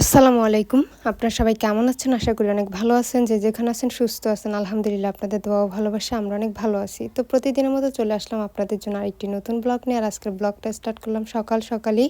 আসসালামু আলাইকুম। আপনারা সবাই কেমন আছেন? আশা করি অনেক ভালো আছেন। যে যেখানে আছেন সুস্থ আছেন। আলহামদুলিল্লাহ আপনাদের দোয়া ভালোবাসা আমরা অনেক ভালো আছি। তো প্রতিদিনের মতো চলে আসলাম আপনাদের জন্য আরেকটি নতুন ব্লগ নিয়ে। আর আজকের ব্লগটা স্টার্ট করলাম সকাল সকালই।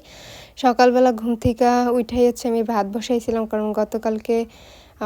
সকালবেলা ঘুম থেকে উঠাই হচ্ছে আমি ভাত বসাইছিলাম, কারণ গতকালকে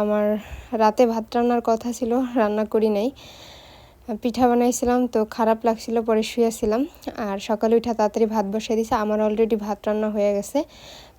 আমার রাতে ভাত রান্নার কথা ছিল, রান্না করি নাই। পিঠা বানাইছিলাম তো খারাপ লাগছিল, পরে শুয়েছিলাম। আর সকালে উঠে তাড়াতাড়ি ভাত বসাই দিয়েছে আমার অলরেডি ভাত রান্না হয়ে গেছে।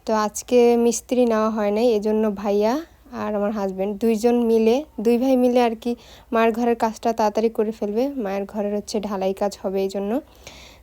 তো আজকে মিস্ত্রি নেওয়া হয় নাই, এজন্য ভাইয়া আর আমার হাজব্যান্ড দুইজন মিলে, দুই ভাই মিলে আর কি মায়ের ঘরের কাজটা তাড়াতাড়ি করে ফেলবে। মায়ের ঘরের হচ্ছে ঢালাই কাজ হবে এই জন্য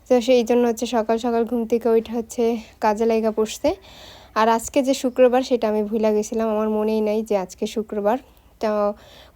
তো সেই জন্য হচ্ছে সকাল সকাল ঘুম থেকে ওইটা হচ্ছে কাজে লাইগা পড়ছে। আর আজকে যে শুক্রবার সেটা আমি ভুলে গেছিলাম, আমার মনেই নাই যে আজকে শুক্রবার। তো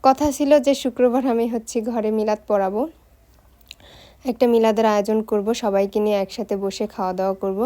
কথা ছিল যে শুক্রবার আমি হচ্ছে ঘরে মিলাদ পড়াবো। একটা মিলাদের আয়োজন করব, সবাইকে নিয়ে একসাথে বসে খাওয়া দাওয়া করব।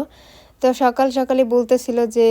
তো সকাল সকালে বলতেছিল যে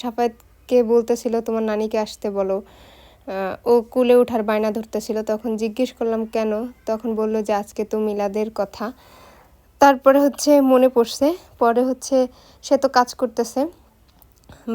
সাফায়াতকে বলতেছিল, তোমার নানিকে আসতে বলো। ও কুলে ওঠার বায়না ধরতেছিল। তখন জিজ্ঞেস করলাম, কেন? তখন বলল যে, আজকে তো মিলাদের কথা। তারপরে হচ্ছে মনে পড়ছে, পরে হচ্ছে সে তো কাজ করতেছে।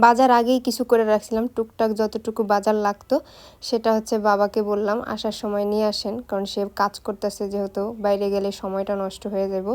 বাজার আগেই কিছু করে রাখছিলাম। টুকটাক যতটুকু বাজার লাগতো, সেটা হচ্ছে বাবাকে বললাম, আসার সময় নিয়ে আসেন, কারণ সে কাজ করতেছে, যেহেতু বাইরে গেলে সময়টা নষ্ট হয়ে যাব।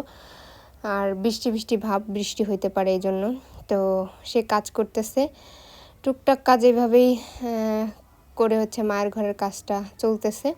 আর বৃষ্টি বৃষ্টি ভাব বৃষ্টি হইতে পারে এই জন্য তো সে কাজ করতেছে। টুকটাক কাজ এভাবেই করে হচ্ছে মায়ের ঘরের কাজটা চলতেছে।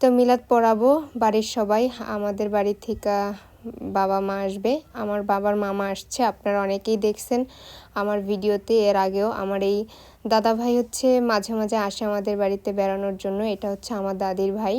তো মিলাদ পড়াবো বাড়ির সবাই। আমাদের বাড়ি থেকে বাবা মা আসবে। আমার বাবার মামা আসছে। আপনারা অনেকেই দেখছেন আমার ভিডিওতে। এর আগেও আমার এই দাদা ভাই হচ্ছে মাঝে মাঝে আসে আমাদের বাড়িতে বেড়ানোর জন্য। এটা হচ্ছে আমার দাদির ভাই।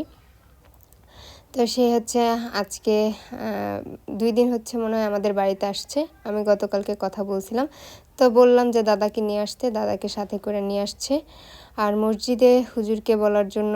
তো সে হচ্ছে আজকে দুই দিন হচ্ছে মনে হয় আমাদের বাড়িতে আসছে। আমি গতকালকে কথা বলছিলাম। তো বললাম যে দাদাকে নিয়ে আসতে দাদাকে সাথে করে নিয়ে আসছে। আর মসজিদে হুজুরকে বলার জন্য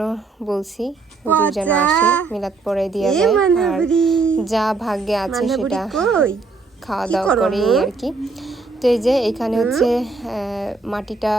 বলছি হুজুর যেন আসে মিলাদ পরে দিয়ে যায়। আর যা ভাগ্যে আছে সেটা খাওয়া দাওয়া করে আর কি। তো এই যে এখানে হচ্ছে মাটিটা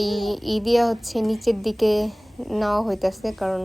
এই ই দিয়া হচ্ছে নিচের দিকে নেওয়া হইতেছে। কারণ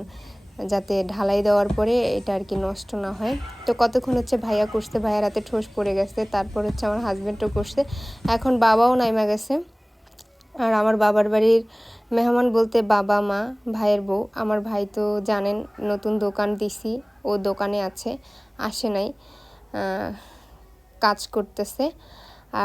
যাতে ঢালাই দেওয়ার পরে এটা আর কি নষ্ট না হয়। তো কতক্ষণ হচ্ছে ভাইয়া করছে? ভাইয়ার হাতে ঠোস পড়ে গেছে, তারপর হচ্ছে আমার হাজব্যান্ডও করছে। এখন বাবাও নাইমা গেছে। আর আমার বাবার বাড়ির মেহমান বলতে বাবা, মা, ভাইয়ের বউ। আমার ভাই তো জানেন, নতুন দোকান দিছি, ও দোকানে আছে, আসে নাই কাজ করতেছে।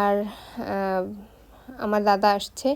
আর আমার দাদা আসছে।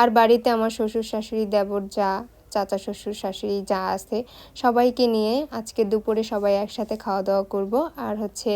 আর বাড়িতে আমার শ্বশুর শাশুড়ি দেবর যা চাচা শ্বশুর শাশুড়ি যা আছে সবাইকে নিয়ে আজকে দুপুরে সবাই একসাথে খাওয়া দাওয়া করব আর হচ্ছে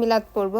মিলাদ পড়ব।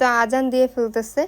তো আজান দিয়ে ফেলতেছে।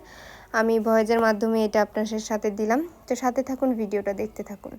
আমি ভয়েজের মাধ্যমে এটা আপনাদের সাথে দিলাম। তো সাথে থাকুন ভিডিওটা দেখতে থাকুন।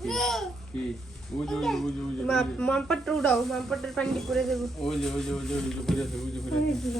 কি ওই যে ওই যে ওই যে মামপাটটা উড়াও মামপাটের পানি করে দেবো ওই যে ওই যে ওই যে ওই যে ঘুরে আছে ওই যে ঘুরে আছে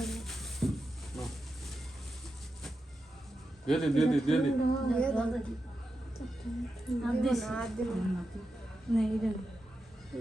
দিয়ে দে দিয়ে দে দিয়ে দে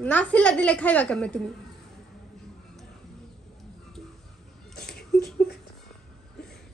না সিলা দিলে খাইবা কেমনে তুমি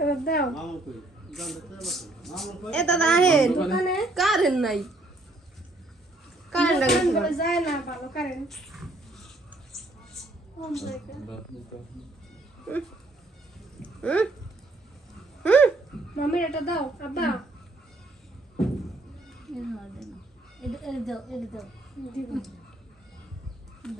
এবার দাও এ দাদা আহেন কারেন নাই কারেন্ট যায় না ভালো কারেন্ট মামির এটা দাও আব্বা বাবা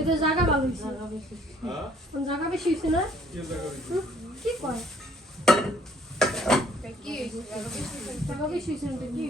এটা জায়গা ভালো কোন জায়গা বেশি। না? কি কয়? জায়গা বেশি হইছে কি?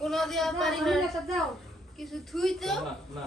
হইছে? দিয়া পারি না। দাও। কিছু থুই তো। না না।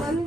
মানুষ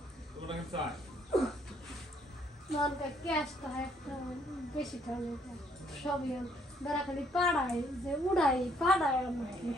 নলকা ক্যাশটা একটা বেশি টানে সবই ধরা খালি পাড়ায় যে উড়াই পাড়ায় আমাকে।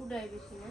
উড়াই বেশি না?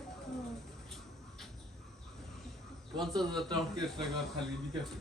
পঞ্চাশ হাজার টাকা কেস টাকা খালি বিকাশে।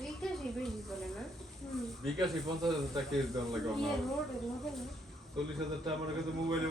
বিকাশই বেশি বলে না? বিকাশে পঞ্চাশ হাজার টাকা কেস দেওয়ার লাগে আমার। চল্লিশ হাজার টাকা আমার কাছে মোবাইলে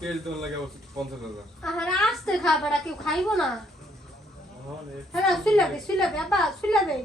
কেস দেওয়ার লাগে পঞ্চাশ হাজার। আহার! আসতে খাবে না কেউ খাইবো না। হ্যাঁ রে। হ্যাঁ শুইলাবে শুইলাবে আব্বা শুইলাবে।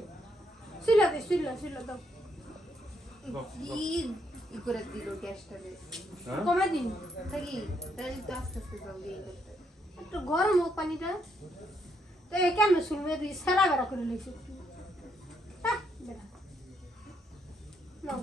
শুইলাবে শুইলা শুইলা দাও। দাও, দাও। ই ই করে দিল গ্যাসটা হ্যাঁ? কমে দিন। থাকি তাহলে তো আস্তে আস্তে যাও একটু গরম হোক পানিটা। তো কেমন শুনবে তুই সারা বেড়া করে লেগেছে হ্যাঁ বেড়া। নাও।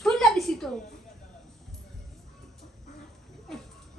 শুইলা দিছি তো ওই যে চাই দেখেন শুনব তাহলে একটু দিন না। আর ওটা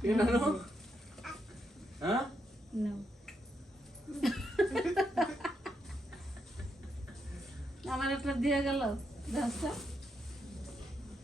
কে নানো হ্যাঁ নাও আমার একটা দিয়ে গেল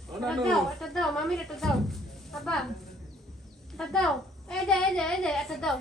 এটা নানো দাও এটা দাও মামির এটা দাও বাবা এটা দাও এই যে এই যে এই যে এটা দাও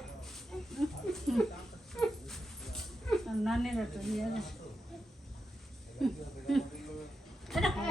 নানির একটা দিয়ে গেল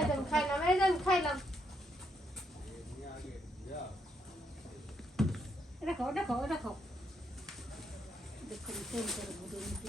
আমি খাইলাম এই খাইলাম এটা খাও এটা খাও এটা খাও দেখুন তেল করে বুঝে নিতে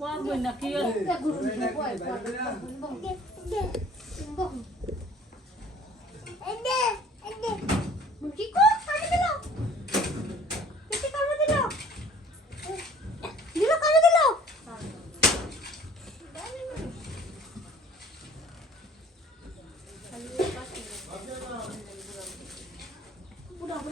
পারব না কি হলো? এ গুরু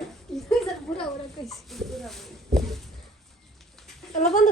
বয় বয় বয় মুরগি কো কামে দিল মুরগি কামে দিল দিল কামে দিল বুড়া বুড়া কইছে বুড়া বুড়া কইছে চলো বন্ধ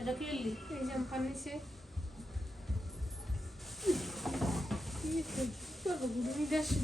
এটা খেললি এই যে পানিছে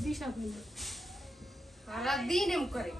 দিশা পেল সারা দিন এম করে।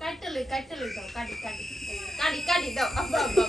কাটতে লই কাটতে লই দাও কাটি কাটি। কাটি কাটি দাও আব্বা আব্বা।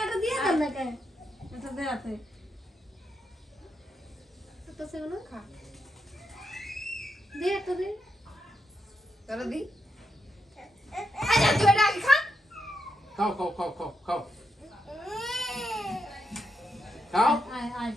এটা দিয়ে দেন না কে? এটা দেয়াতে। এটা সে খা। দে একটা দে। চলো দি। আচ্ছা তুই এটা আগে খা। খাও খাও খাও খাও খাও। খাও। আয় আয়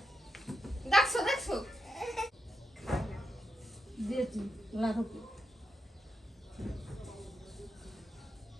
দেখছ দেখছ? দিয়েছি লাখো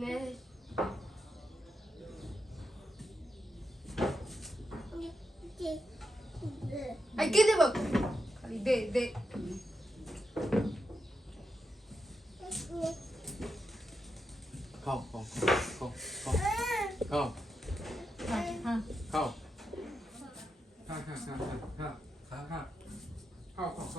নে। আই কে দেব? খালি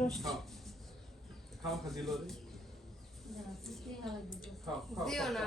রস। খাও। খাজিল দিও না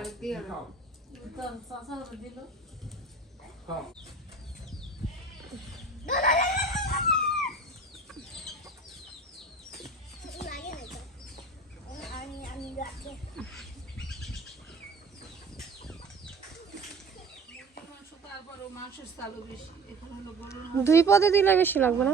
দুই পদে দিলে বেশি লাগবে না?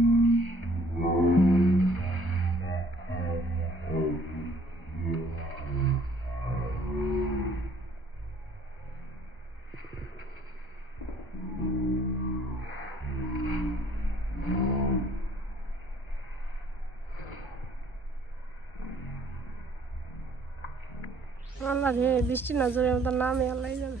রে বৃষ্টি নজরের মতো নামে, আল্লাহ জানে।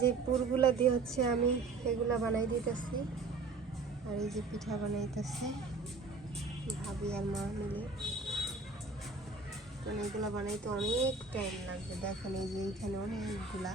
যে পুরগুলা দিয়ে হচ্ছে আমি এগুলা বানাই দিতেছি, আর এই যে পিঠা বানাইতেছি, ভাবি আর মা মিলে। মানে এগুলা বানাইতে অনেক টাইম লাগবে, দেখেন এই যে এইখানে অনেকগুলা।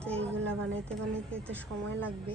তো এইগুলা বানাইতে বানাইতে তো সময় লাগবে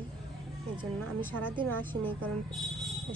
এই জন্য আমি সারাদিন আসিনি, কারণ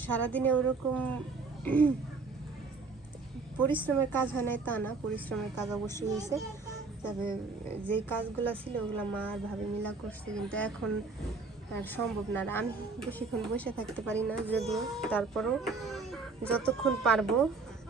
সারাদিনে ওরকম পরিশ্রমের কাজ হয় নাই তা না পরিশ্রমের কাজ অবশ্যই হয়েছে। তবে যেই কাজগুলো ছিল ওগুলো মা আর ভাবে মিলা করছে কিন্তু এখন আর সম্ভব না। আর আমি বেশিক্ষণ বসে থাকতে পারি না যদিও তারপরও যতক্ষণ পারব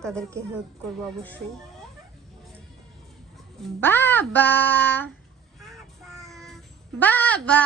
তাদেরকে হেল্প করব অবশ্যই। বাবা! বাবা!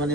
মানে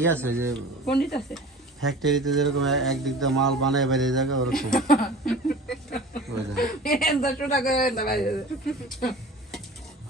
ইয়ে আছে যে পণ্ডিত আছে? ফ্যাক্টরিতে যেরকম একদিক দিয়ে মাল বানায় বেরিয়ে যাবে ওরকম।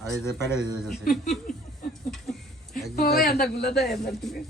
আর এই যে পেটে দিতে যাচ্ছে ওই আন্দার দেয় আন্দার থেকে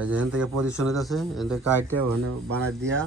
এই যে এখান থেকে পজিশন হইতেছে এখান থেকে কাটে ওখানে বানায় দিয়া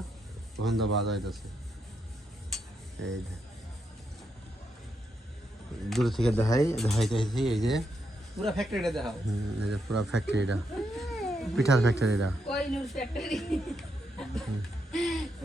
ওখান থেকে বাজা হইতেছে। এই যে। দূর থেকে দেখাই দেখাইতেছি এই যে। পুরো ফ্যাক্টরিটা দেখাও। হুম, এই যে পুরো ফ্যাক্টরিটা পিঠার ফ্যাক্টরিটা কোহিনুর ফ্যাক্টরি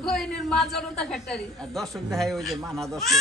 কোহিনুর মা জনতা ফ্যাক্টরি আর দর্শক দেখায় ওই যে মানা দর্শক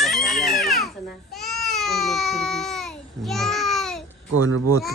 কোহিনুর বহুত